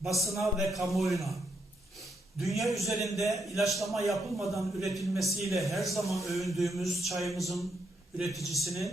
basına ve kamuoyuna. Dünya üzerinde ilaçlama yapılmadan üretilmesiyle her zaman övündüğümüz çayımızın üreticisinin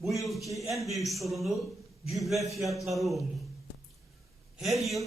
bu yılki en büyük sorunu gübre fiyatları oldu. Her yıl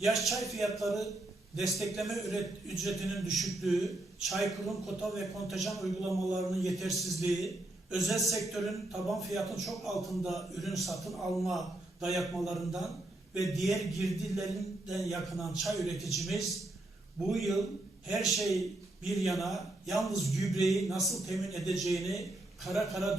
yaş çay fiyatları destekleme üret- ücretinin düşüklüğü, çaykurun kota ve kontenjan uygulamalarının yetersizliği, özel sektörün taban fiyatın çok altında ürün satın alma dayatmalarından ve diğer girdilerinden yakınan çay üreticimiz bu yıl her şey bir yana yalnız gübreyi nasıl temin edeceğini kara kara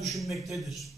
düşünmektedir.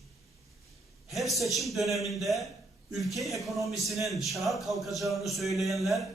Her seçim döneminde ülke ekonomisinin şaha kalkacağını söyleyenler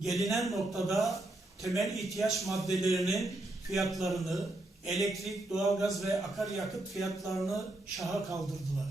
gelinen noktada temel ihtiyaç maddelerinin fiyatlarını, elektrik, doğalgaz ve akaryakıt fiyatlarını şaha kaldırdılar.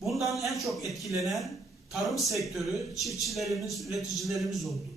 Bundan en çok etkilenen tarım sektörü, çiftçilerimiz, üreticilerimiz oldu.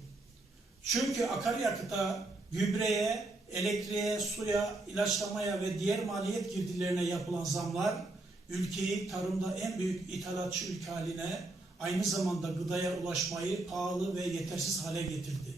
Çünkü akaryakıta, gübreye, elektriğe, suya, ilaçlamaya ve diğer maliyet girdilerine yapılan zamlar ülkeyi tarımda en büyük ithalatçı ülke haline, aynı zamanda gıdaya ulaşmayı pahalı ve yetersiz hale getirdi.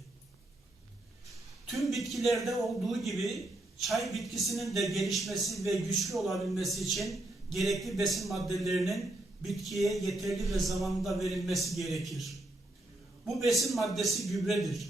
Tüm bitkilerde olduğu gibi çay bitkisinin de gelişmesi ve güçlü olabilmesi için gerekli besin maddelerinin bitkiye yeterli ve zamanında verilmesi gerekir. Bu besin maddesi gübredir.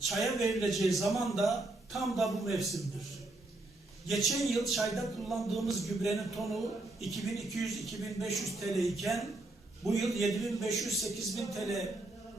Çaya verileceği zaman da tam da bu mevsimdir. Geçen yıl çayda kullandığımız gübrenin tonu 2200-2500 TL iken bu yıl 7500-8000 TL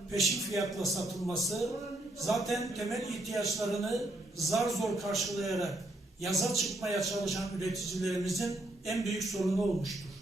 peşin fiyatla satılması zaten temel ihtiyaçlarını zar zor karşılayarak yaza çıkmaya çalışan üreticilerimizin en büyük sorunu olmuştur.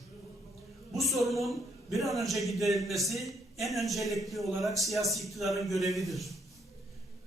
Bu sorunun bir an önce giderilmesi en öncelikli olarak siyasi iktidarın görevidir.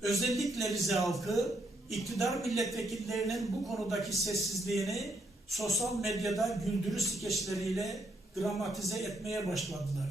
Özellikle Rize halkı iktidar milletvekillerinin bu konudaki sessizliğini sosyal medyada güldürü skeçleriyle dramatize etmeye başladılar.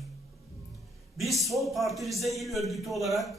Biz Sol Parti Rize İl Örgütü olarak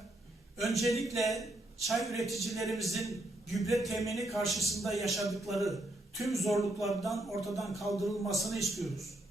öncelikle çay üreticilerimizin gübre temini karşısında yaşadıkları tüm zorluklardan ortadan kaldırılmasını istiyoruz.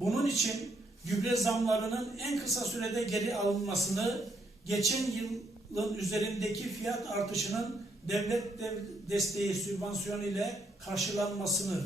Bunun için gübre zamlarının en kısa sürede geri alınmasını, geçen yılın üzerindeki fiyat artışının devlet dev- desteği sübvansiyon ile karşılanmasını.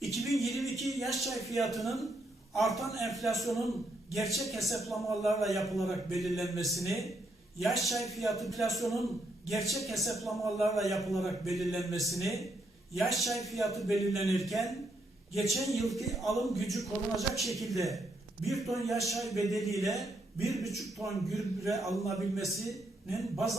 2022 yaş çay fiyatının artan enflasyonun gerçek hesaplamalarla yapılarak belirlenmesini, yaş çay fiyatı enflasyonun gerçek hesaplamalarla yapılarak belirlenmesini, yaş çay fiyatı belirlenirken geçen yılki alım gücü korunacak şekilde bir ton yaş çay bedeliyle bir buçuk ton gübre alınabilmesinin baz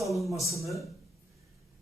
alınmasını,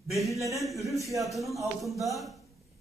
belirlenen ürün fiyatının altında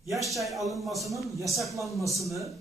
yaş çay alınmasının yasaklanmasını,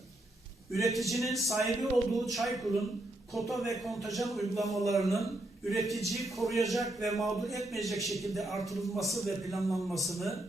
üreticinin sahibi olduğu Çaykur'un kota ve kontenjan uygulamalarının üreticiyi koruyacak ve mağdur etmeyecek şekilde artırılması ve planlanmasını,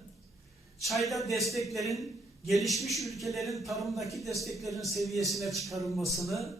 çayda desteklerin gelişmiş ülkelerin tarımdaki desteklerin seviyesine çıkarılmasını,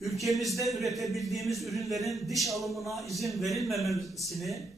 ülkemizde üretebildiğimiz ürünlerin dış alımına izin verilmemesini,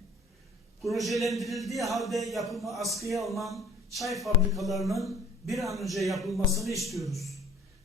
projelendirildiği halde yapımı askıya alınan çay fabrikalarının bir an önce yapılmasını istiyoruz.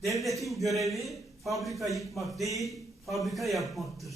Devletin görevi fabrika yıkmak değil, fabrika yapmaktır.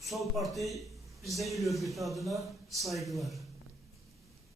Sol Parti Rize İl Örgütü adına saygılar.